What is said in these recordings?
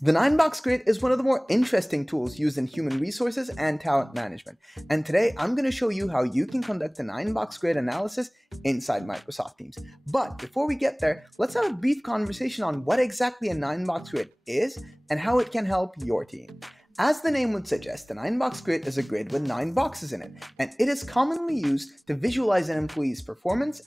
The 9box grid is one of the more interesting tools used in human resources and talent management. And today I'm going to show you how you can conduct a 9box grid analysis inside Microsoft Teams. But before we get there, let's have a brief conversation on what exactly a 9box grid is and how it can help your team. As the name would suggest, the 9-box grid is a grid with 9 boxes in it, and it is commonly used to visualize an employee's performance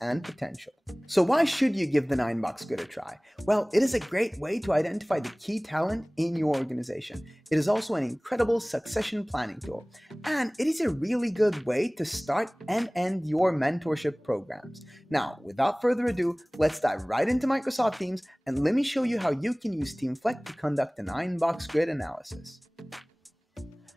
and potential. So why should you give the 9-box grid a try? Well, it is a great way to identify the key talent in your organization. It is also an incredible succession planning tool, and it is a really good way to start and end your mentorship programs. Now, without further ado, let's dive right into Microsoft Teams and let me show you how you can use Teamflect to conduct a 9-box grid analysis.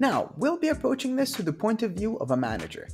Now, we'll be approaching this through the point of view of a manager.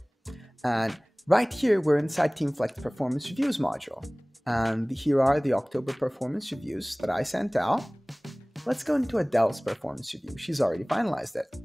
And right here, we're inside Teamflect Performance Reviews module. And here are the October performance reviews that I sent out. Let's go into Adele's performance review. She's already finalized it.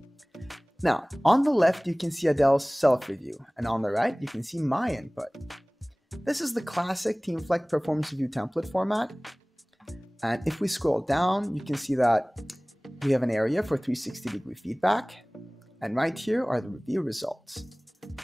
Now, on the left, you can see Adele's self-review, and on the right, you can see my input. This is the classic Teamflect performance review template format. And if we scroll down, you can see that we have an area for 360 degree feedback, and right here are the review results.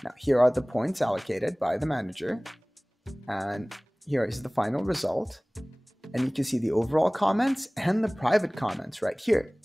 Now, here are the points allocated by the manager, and here is the final result. And you can see the overall comments and the private comments right here.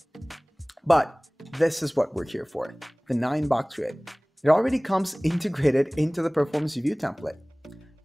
But this is what we're here for, the nine box grid. It already comes integrated into the performance review template.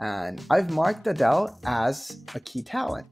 And I've marked Adele as a key talent.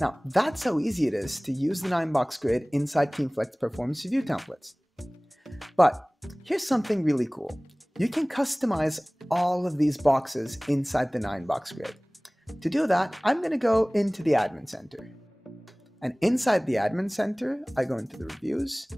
Now, that's how easy it is to use the 9-box grid inside Teamflect Performance Review templates. But here's something really cool. You can customize all of these boxes inside the 9-box grid. To do that, I'm going to go into the Admin Center. And inside the Admin Center, I go into the Reviews,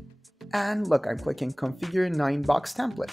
and look, I'm clicking Configure 9-box Template.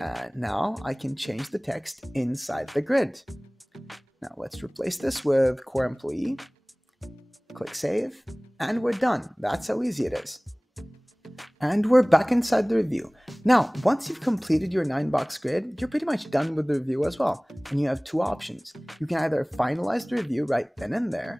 And now I can change the text inside the grid. Now let's replace this with Core Employee, click save, and we're done. That's how easy it is. And we're back inside the review. Now, once you've completed your 9-box grid, you're pretty much done with the review as well. And you have two options. You can either finalize the review right then and there,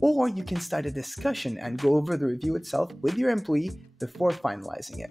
or you can start a discussion and go over the review itself with your employee before finalizing it.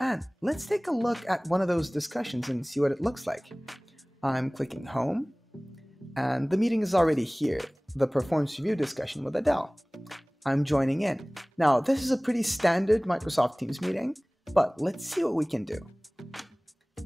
And let's take a look at one of those discussions and see what it looks like. I'm clicking home, and the meeting is already here the performance review discussion with Adele. I'm joining in. Now, this is a pretty standard Microsoft Teams meeting, but let's see what we can do.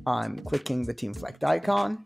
I'm clicking the TeamFlect icon,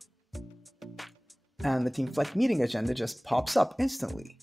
and the TeamFlect meeting agenda just pops up instantly.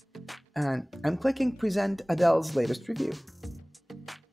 And I'm clicking Present Adele's latest review.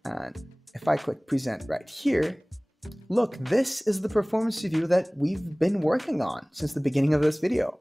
And if I click Present right here, look, this is the performance review that we've been working on since the beginning of this video.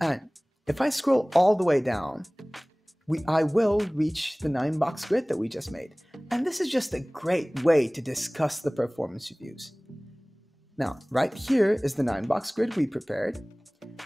And if I scroll all the way down, we, I will reach the nine box grid that we just made. And this is just a great way to discuss the performance reviews. Now, right here is the nine box grid we prepared.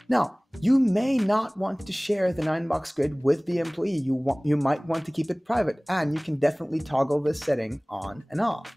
Now, you may not want to share the nine box grid with the employee. You, want, you might want to keep it private, and you can definitely toggle this setting on and off.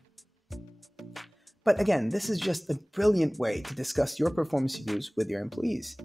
But again, this is just a brilliant way to discuss your performance reviews with your employees.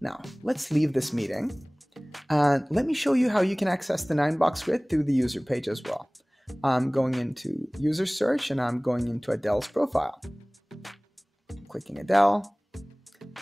Now, let's leave this meeting and let me show you how you can access the 9-box grid through the user page as well. I'm going into user search and I'm going into Adele's profile. Clicking Adele.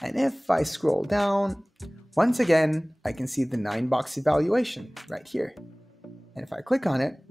And if I scroll down, once again, I can see the 9-box evaluation right here. And if I click on it,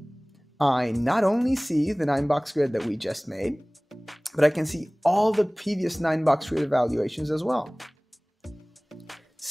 I not only see the 9-box grid that we just made, but I can see all the previous 9-box grid evaluations as well.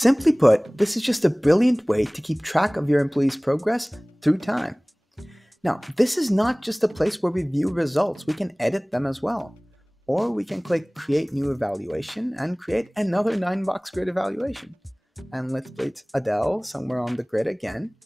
Simply put, this is just a brilliant way to keep track of your employees' progress through time. Now, this is not just a place where we view results, we can edit them as well. Or we can click Create New Evaluation and create another 9-box grid evaluation. And let's place Adele somewhere on the grid again.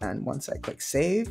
And once I click Save,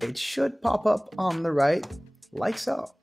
it should pop up on the right like so.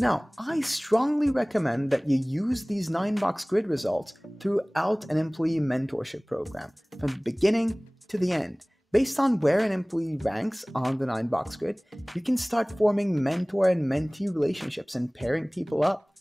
Now, I strongly recommend that you use these 9-box grid results throughout an employee mentorship program, from the beginning to the end. Based on where an employee ranks on the 9-box grid, you can start forming mentor and mentee relationships and pairing people up.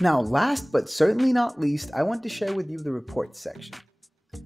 Now, last but certainly not least, I want to share with you the reports section.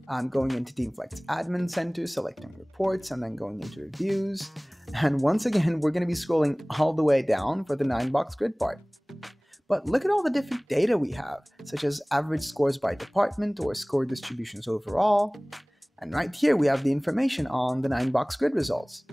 I'm going into Teamflect Admin Center, selecting reports, and then going into reviews. And once again, we're going to be scrolling all the way down for the 9-box grid part. But look at all the different data we have, such as average scores by department or score distributions overall. And right here, we have the information on the 9-box grid results.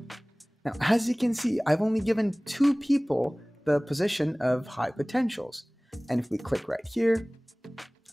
Now, as you can see, I've only given two people the position of high potentials. And if we click right here,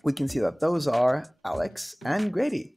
we can see that those are Alex and Grady.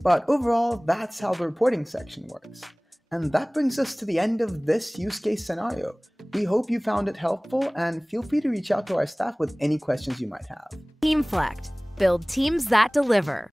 But overall, that's how the reporting section works. And that brings us to the end of this use case scenario. We hope you found it helpful and feel free to reach out to our staff with any questions you might have. TeamFlect. Build teams that deliver.